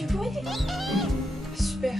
Super.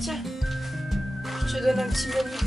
Tiens, je te donne un petit manibou.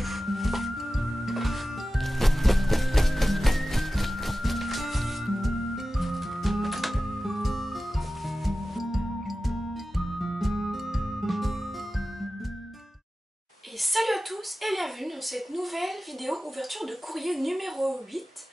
Et salut à tous et bienvenue dans cette nouvelle vidéo ouverture de courrier numéro 8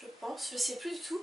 je pense, je sais plus du tout.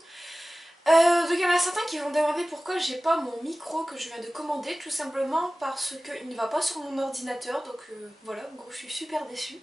Euh, donc il y en a certains qui vont demander pourquoi j'ai pas mon micro que je viens de commander, tout simplement parce qu'il ne va pas sur mon ordinateur, donc euh, voilà, en gros je suis super déçue.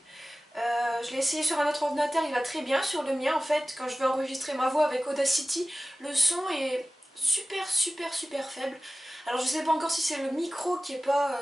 Euh, je l'ai essayé sur un autre ordinateur, il va très bien. Sur le mien, en fait, quand je vais enregistrer ma voix avec Audacity, le son est super super super faible. Alors je sais pas encore si c'est le micro qui est pas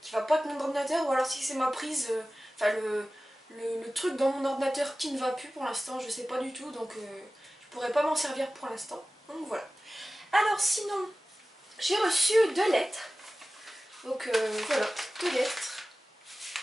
qui va pas avec mon ordinateur ou alors si c'est ma prise, enfin le, le, truc dans mon ordinateur qui ne va plus pour l'instant, je sais pas du tout, donc je pourrais pas m'en servir pour l'instant. Donc voilà. Alors sinon, j'ai reçu deux lettres. Donc euh, voilà, deux lettres.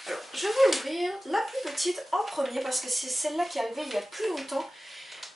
Alors, je vais ouvrir la plus petite en premier parce que c'est celle-là qui est arrivée il y a plus longtemps.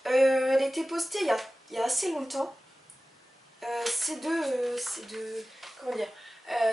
Euh, elle a été postée il y a, assez longtemps. c'est de... c'est de... comment dire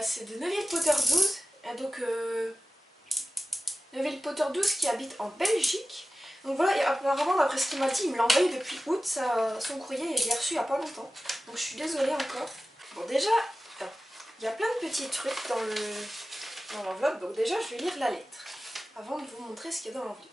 C'est de Neville Potter 12. Et donc Neville Potter 12 qui habite en Belgique. Donc voilà, apparemment d'après ce qu'il m'a dit, il me l'a envoyé depuis août, son courrier, et je l'ai reçu il n'y a pas longtemps. Donc je suis désolée encore. Bon déjà, il y a plein de petits trucs dans l'enveloppe, donc déjà je vais lire la lettre, avant de vous montrer ce qu'il y a dans l'enveloppe.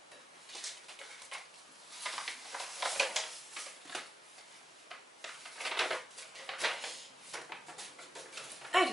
Alors,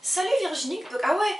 salut Virginie, donc ah ouais,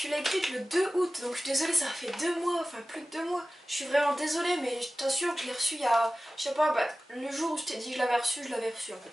tu l'as écrite le 2 août, donc je suis désolée, ça fait deux mois, enfin plus de deux mois. Je suis vraiment désolée, mais je t'assure que je l'ai reçu il y a, je sais pas, bah, le jour où je t'ai dit que je l'avais reçu, je l'avais reçu en fait.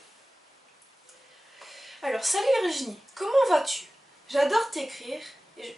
Alors, salut Virginie, comment vas-tu? J'adore t'écrire et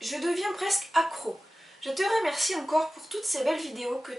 je, je deviens presque accro. Je te remercie encore pour toutes ces belles vidéos que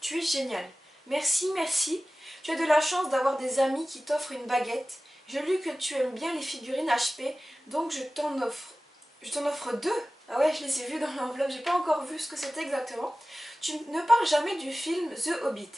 tu es géniale. Merci, merci. Tu as de la chance d'avoir des amis qui t'offrent une baguette. J'ai lu que tu aimes bien les figurines HP, donc je t'en offre. Je t'en offre deux. Ah ouais, je les ai vus dans l'enveloppe, j'ai pas encore vu ce que c'était exactement. Tu ne parles jamais du film The Hobbit.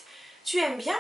Tu aimes bien?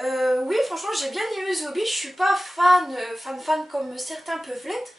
Euh, Oui, franchement, j'ai bien aimé The Hobbit. Je suis pas fan, euh, fan, fan comme certains peuvent l'être.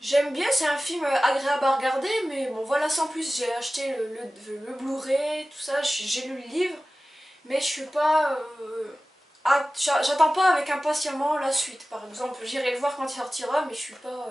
J'aime bien, c'est un film agréable à regarder, mais bon, voilà, sans plus, j'ai acheté le, Blu-ray, tout ça, j'ai lu le livre, mais je suis pas... Euh, J'attends pas avec impatiemment la suite, par exemple. J'irai le voir quand il sortira, mais je suis pas...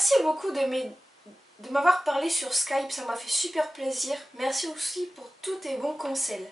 Merci beaucoup de m'avoir parlé sur Skype, ça m'a fait super plaisir. Merci aussi pour tous tes bons conseils.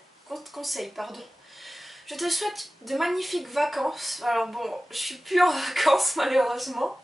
conseils pardon. Je te souhaite de magnifiques vacances. Alors bon, je suis plus en vacances malheureusement.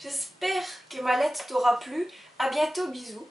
J'espère que ma lettre t'aura plu. A bientôt, bisous.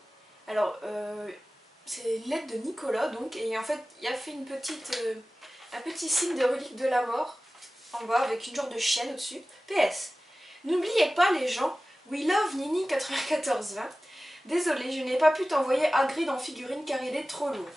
Alors, euh, c'est une lettre de Nicolas donc, et en fait, il a fait une petite, euh, un petit signe de relique de la mort en bas avec une genre de chienne au-dessus. PS, n'oubliez pas les gens, We love Nini9420. Désolée, je n'ai pas pu t'envoyer Hagrid en figurine car il est trop lourd.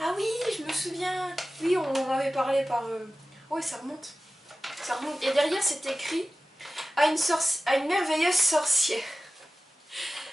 Ah oui, je me souviens. Oui, on en avait parlé par... Euh... Oui, ça remonte. Ça remonte. Et derrière, c'est écrit à une, à une merveilleuse sorcière.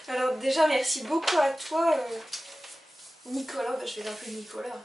Alors déjà, merci beaucoup à toi, euh, Nicolas. Bah, je vais l'appeler Nicolas.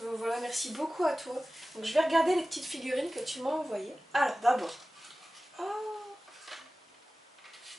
voilà, merci beaucoup à toi. Donc je vais regarder les petites figurines que tu m'as envoyées. Alors, d'abord,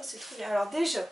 c'est trop bien. Alors déjà,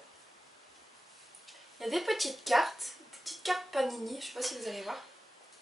il y a des petites cartes, des petites cartes Panini, je sais pas si vous allez voir.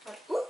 Voilà.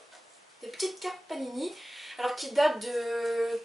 des petites cartes Panini, alors qui datent de...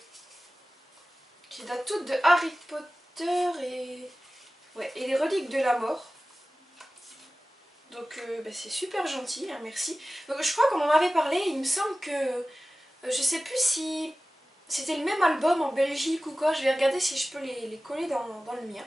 qui datent toutes de Harry Potter et... Ouais, et les reliques de la mort. Donc euh, bah, c'est super gentil, hein, merci. Donc je crois qu'on en avait parlé, il me semble que... Euh, je sais plus si c'était le même album en Belgique ou quoi, je vais regarder si je peux les, coller dans, le mien.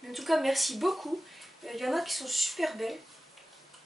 Mais en tout cas, merci beaucoup. Euh, il y en a qui sont super belles.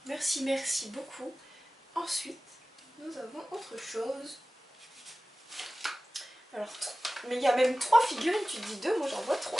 Merci, merci beaucoup. Ensuite, nous avons autre chose. Alors, mais il y a même trois figurines, tu dis deux, moi j'en vois trois.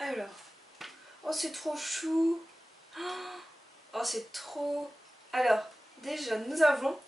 Alors, oh c'est trop chou. Oh c'est trop... Alors, déjà nous avons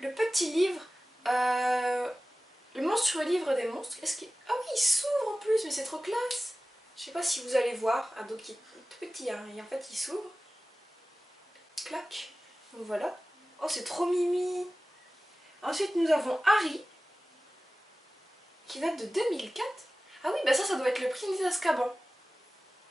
le petit livre euh, le monstrueux livre des monstres. Est-ce qu'il... Ah oui, il s'ouvre en plus, mais c'est trop classe. Je sais pas si vous allez voir. Ah, donc il est tout petit, hein, et en fait il s'ouvre. Clac. Donc voilà. Oh, c'est trop mimi. Ensuite, nous avons Harry. qui date de 2004. Ah oui, bah ça, ça doit être le Prince d'Azkaban.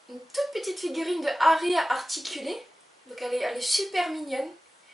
Une toute petite figurine de Harry articulée. Donc elle est, elle est super mignonne.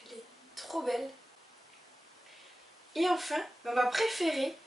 Elle est trop belle. Et enfin, ma préférée,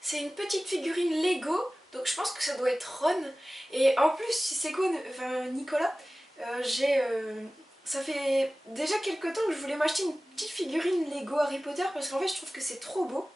c'est une petite figurine Lego. Donc je pense que ça doit être Ron. Et en plus, si c'est enfin Nicolas, euh, j'ai... Euh, ça fait déjà quelques temps que je voulais m'acheter une petite figurine Lego Harry Potter parce qu'en fait je trouve que c'est trop beau.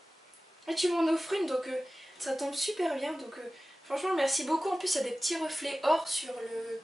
Et tu m'en offres une donc euh, ça tombe super bien donc franchement merci beaucoup. En plus il y a des petits reflets or sur le,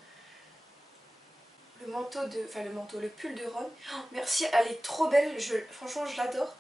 le manteau de... Enfin le manteau, le pull de Ron. Oh, merci, elle est trop belle, je, franchement je l'adore.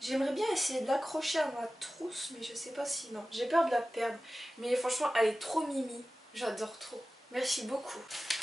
J'aimerais bien essayer de l'accrocher à ma trousse, mais je sais pas si... Non, j'ai peur de la perdre. Mais franchement, elle est trop mimi. J'adore trop. Merci beaucoup.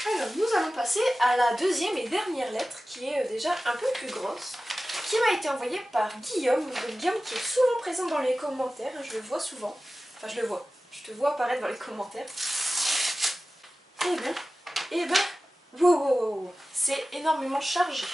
Alors, nous allons passer à la deuxième et dernière lettre, qui est euh, déjà un peu plus grosse, qui m'a été envoyée par Guillaume. Guillaume qui est souvent présent dans les commentaires, je le vois souvent. Enfin, je le vois. Je te vois apparaître dans les commentaires. Eh ben, eh ben, wow, wow, wow. c'est énormément chargé.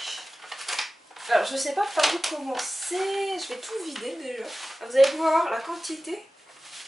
Alors je sais pas par où commencer, je vais tout vider déjà. Vous allez pouvoir voir la quantité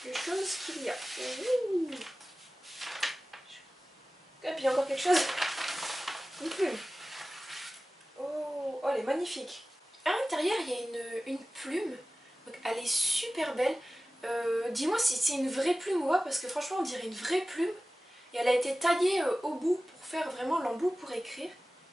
de choses qu'il y a. Et puis encore quelque chose. Une plume. Oh, oh, elle est magnifique. À l'intérieur, il y a une, une, plume. Donc elle est super belle. Euh, dis-moi si c'est une vraie plume ou pas, parce que franchement on dirait une vraie plume. Et elle a été taillée euh, au bout pour faire vraiment l'embout pour écrire.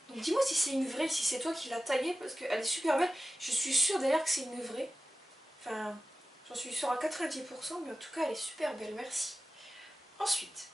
Donc dis-moi si c'est une vraie, si c'est toi qui l'as taillée, parce qu'elle est super belle. Je suis sûre d'ailleurs que c'est une vraie. Enfin, j'en suis sûre à 90%, mais en tout cas elle est super belle, merci. Ensuite,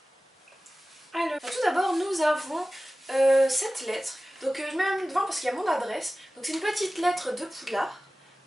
alors, tout d'abord nous avons euh, cette lettre. Donc euh, je mets même devant parce qu'il y a mon adresse. Donc c'est une petite lettre de Poudlard,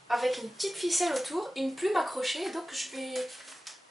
avec une petite ficelle autour, une plume accrochée. Donc je vais...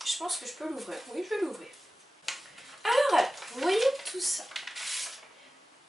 Je pense que je peux l'ouvrir. Oui, je vais l'ouvrir. Alors, alors, vous voyez tout ça.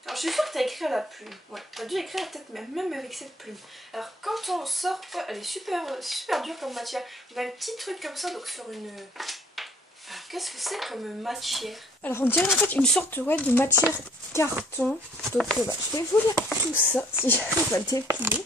Alors je suis sûre que tu as écrit à la plume. Ouais, tu as dû écrire peut-être même, même avec cette plume. Alors quand on sort, elle est super, super dure comme matière. On a un petit truc comme ça, donc sur une... Alors qu'est-ce que c'est comme matière? Alors on dirait en fait une sorte ouais, de matière carton. Donc euh, bah, je vais vous lire tout ça si j'arrive à le déplier.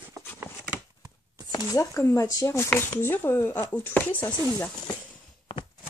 C'est bizarre comme matière, en fait je vous jure, euh, au toucher c'est assez bizarre.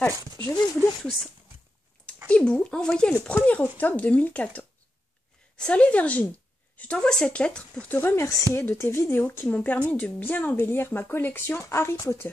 Alors, je vais vous lire tout ça. Hibou, envoyé le 1er octobre 2014. Salut Virginie, je t'envoie cette lettre pour te remercier de tes vidéos qui m'ont permis de bien embellir ma collection Harry Potter.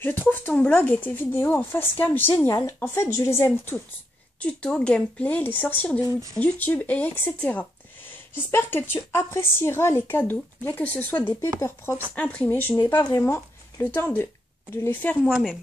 Je trouve ton blog et tes vidéos en face cam géniales, en fait je les aime toutes. Tutos, gameplay, les sorcières de YouTube et etc. J'espère que tu apprécieras les cadeaux, bien que ce soit des paper props imprimés, je n'ai pas vraiment le temps de, de les faire moi-même.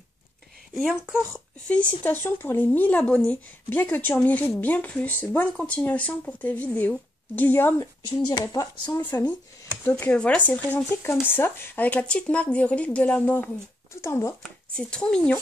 Et encore félicitations pour les 1000 abonnés, bien que tu en mérites bien plus. Bonne continuation pour tes vidéos. Guillaume, je ne dirai pas son nom de famille. Donc euh, voilà, c'est présenté comme ça, avec la petite marque des reliques de la mort euh, tout en bas. C'est trop mignon.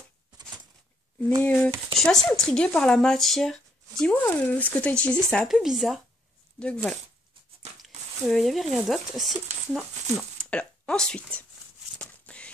Mais euh, je suis assez intriguée par la matière. Dis-moi ce que tu as utilisé, c'est un peu bizarre. Donc voilà. Il n'y avait rien d'autre. Si, non, non. Alors, ensuite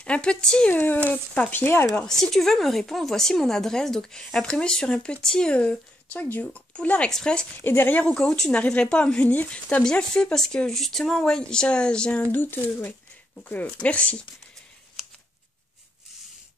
un petit euh, papier. Alors, si tu veux me répondre, voici mon adresse. Donc, imprimé sur un petit euh, truc du Poudlard Express. Et derrière, au cas où tu n'arriverais pas à me lire, t'as bien fait parce que justement, ouais, j'ai un doute. Euh. Donc, merci.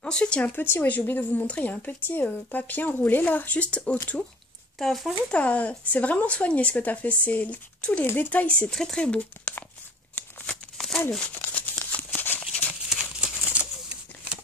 Ensuite, il y a un petit, ouais, j'ai oublié de vous montrer, il y a un petit papier enroulé là, juste autour. As, franchement, c'est vraiment soigné ce que tu as fait. Tous les détails, c'est très très beau. Alors,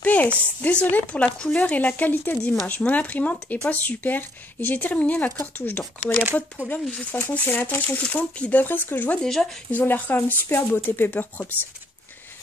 PS, désolé pour la couleur et la qualité d'image. Mon imprimante est pas super et j'ai terminé la cartouche d'encre. Il n'y a pas de problème, de toute façon c'est l'intention qui compte. Puis d'après ce que je vois déjà, ils ont l'air quand même super beaux tes Paper Props.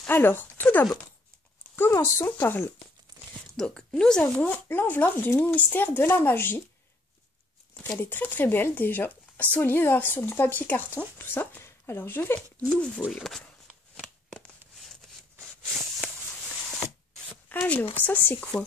Alors, tout d'abord, commençons par là. Donc, nous avons l'enveloppe du ministère de la magie. elle est très très belle déjà. Solide sur du papier carton, tout ça. Alors, je vais l'ouvrir. Alors, ça c'est quoi?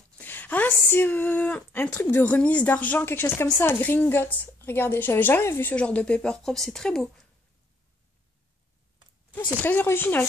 Ah, c'est euh, un truc de remise d'argent, quelque chose comme ça, Gringotts. Regardez, j'avais jamais vu ce genre de paper propre, c'est très beau. Oh, c'est très original.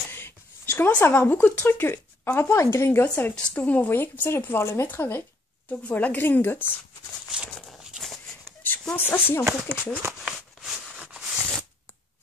Je commence à avoir beaucoup de trucs en rapport avec Gringotts, avec tout ce que vous m'envoyez, comme ça je vais pouvoir le mettre avec. Donc voilà, Gringotts. Je pense... Ah si, encore quelque chose.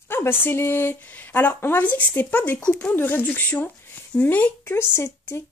Ah bah c'est les... Alors, on m'avait dit que c'était pas des coupons de réduction, mais que c'était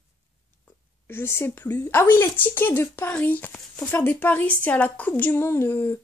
Je sais plus. Ah oui, les tickets de Paris. Pour faire des paris, c'était à la Coupe du Monde. euh,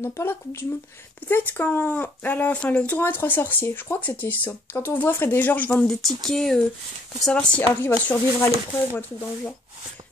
Non, pas la Coupe du Monde. Peut-être quand. À la... Enfin, le tournoi des trois sorciers. Je crois que c'était ça. Quand on voit Fred et Georges vendre des tickets euh, pour savoir si Harry va survivre à l'épreuve ou un truc dans le genre.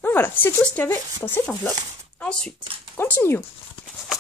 Donc voilà, c'est tout ce qu'il y avait dans cette enveloppe. Ensuite, continuons.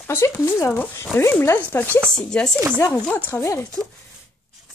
Ensuite, nous avons. Mais même là, ce papier, c'est assez bizarre. On voit à travers et tout.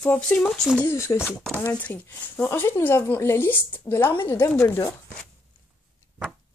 Faut absolument que tu me dises ce que c'est. Ça m'intrigue. Ensuite, nous avons la liste de l'armée de Dumbledore.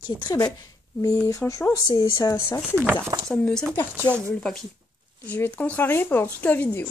Qui est très belle. Mais franchement, c'est ça, assez bizarre. Ça me, ça me perturbe le papier. Je vais être contrariée pendant toute la vidéo.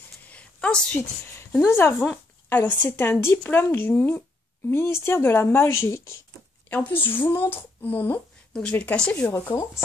Ensuite, nous avons. Alors, c'est un diplôme du mi- ministère de la Magique. Et en plus, je vous montre mon nom. Donc, je vais le cacher, je recommence.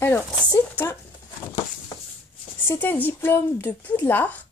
Alors, c'est un. C'est un diplôme de Poudlard.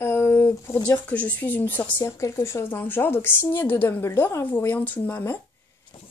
Euh, pour dire que je suis une sorcière, quelque chose dans le genre. Donc, signé de Dumbledore, hein, vous voyez en dessous de ma main.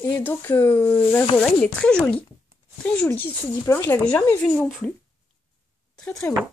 Et donc, euh, ben voilà, il est très joli. Très joli ce diplôme, je l'avais jamais vu non plus. Très très beau.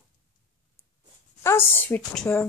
Ensuite, euh,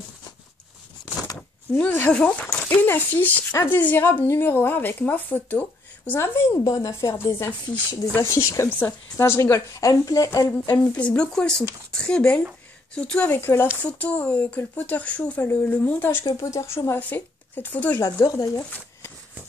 nous avons une affiche indésirable numéro 1 avec ma photo. Vous en avez une bonne à faire des affiches, des affiches comme ça. Non, je rigole. Elles me, elles me plaisent beaucoup, elles sont très belles. Surtout avec euh, la photo euh, que le Potter Show, enfin le, montage que le Potter Show m'a fait. Cette photo, je l'adore d'ailleurs.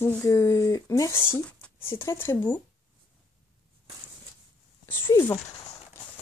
Donc, euh, merci. C'est très très beau. Suivant.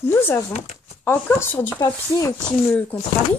Nous avons, encore sur du papier qui me contrarie,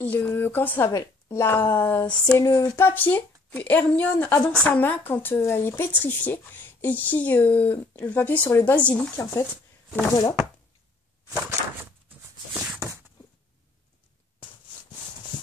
le, comment ça s'appelle? C'est le papier que Hermione a dans sa main quand elle est pétrifiée et qui, le papier sur le basilic en fait. Donc voilà.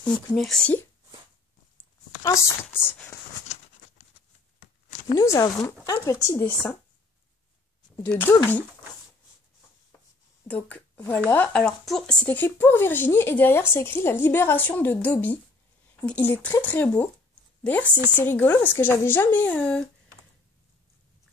Donc merci. Ensuite, nous avons un petit dessin de Dobby. Donc voilà, alors c'est écrit pour Virginie et derrière c'est écrit la libération de Dobby. Il est très très beau. D'ailleurs c'est c'est rigolo parce que j'avais jamais... euh,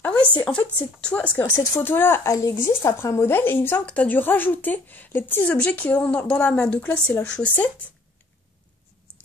Ah ouais, c'est en fait c'est toi, parce que cette photo-là elle existe après un modèle et il me semble que tu dû rajouter les petits objets qui ont dans, la main. Donc là c'est la chaussette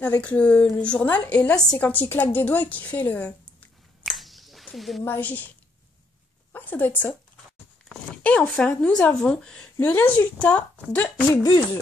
avec le, journal et là c'est quand il claque des doigts et qu'il fait le truc de magie. Ouais, ça doit être ça. Et enfin, nous avons le résultat de mes.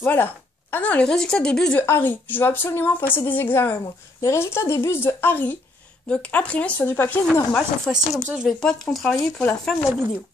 Voilà. Ah non, les résultats des bus de Harry. Je veux absolument passer des examens, moi. Les résultats des bus de Harry, donc imprimés sur du papier normal cette fois-ci, comme ça je vais pas te contrarier pour la fin de la vidéo.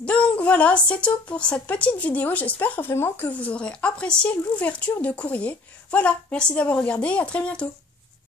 Donc voilà, c'est tout pour cette petite vidéo. J'espère vraiment que vous aurez apprécié l'ouverture de courrier. Voilà, merci d'avoir regardé, à très bientôt.